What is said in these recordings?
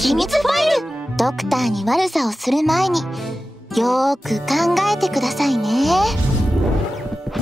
秘密ファイル。ドクターに悪さをする前によーく考えてくださいね。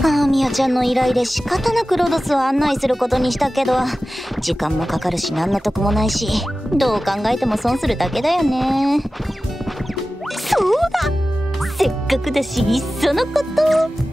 あーみやちゃんの依頼で仕方なくロドスを案内することにしたけど時間もかかるし何の得もないしどう考えても損するだけだよね。そうだ。せっかくだしいっそのこと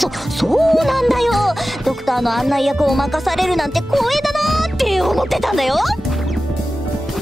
そそうなんだよ。ドクターの案内役を任されるなんて光栄だなって思ってたんだよ。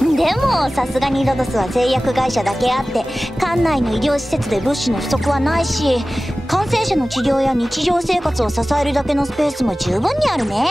でもさすがにロドスは製薬会社だけあって館内の医療施設で物資の不足はないし感染者の治療や日常生活を支えるだけのスペースも十分にあるね。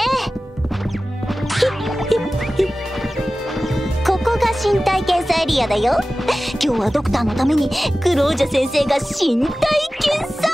ここが身体検査エリアだよ。今日はドクターのためにクロージャ先生が身体検査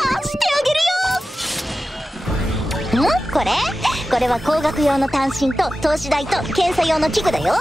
これ？これは工学用の単身と透視台と検査用の器具だよ。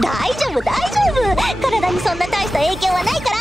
大丈夫大丈夫。体にそんな大した影響はないから。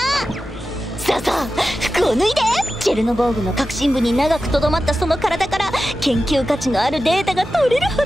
さあさあ服を脱いで。チェルノボーグの核心部に長くとどまったその体から研究価値のあるデータが取れるは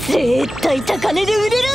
ず。絶対高値で売れる。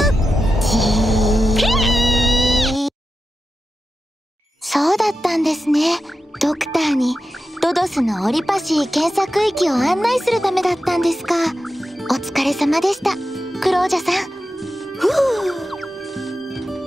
そうだったんですね。ドクターに。ドドスのオリパシー検査区域を案内するためだったんですか。お疲れ様でした。クロージャさん。ふ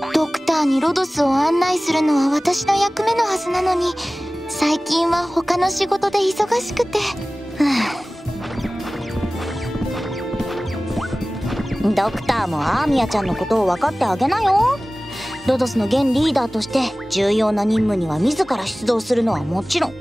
う。ドクターにロドスを案内するのは私の役目のはずなのに最近は他の仕事で忙しくて。ドクターもアーミヤちゃんのことを分かってあげなよ。ロドスの現リーダーとして重要な任務には自ら出動するのはもちろん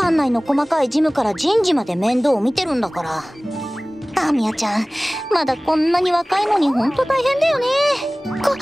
館内の細かい事務から人事まで面倒を見てるんだから。アーミヤちゃんまだこんなに若いのにほんと大変だよね。こ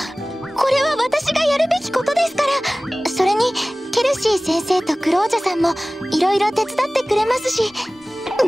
これは私がやるべきことですから。それにケルシー先生とクロージャさんもいろいろ手伝ってくれますし。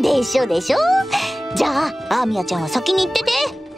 でしょでしょ。じゃあアーミヤちゃんは先に行ってて。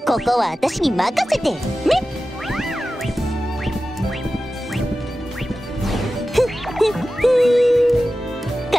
ここは私に任せて。ねっ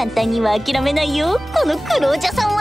簡単には諦めないよ。このクロージャさん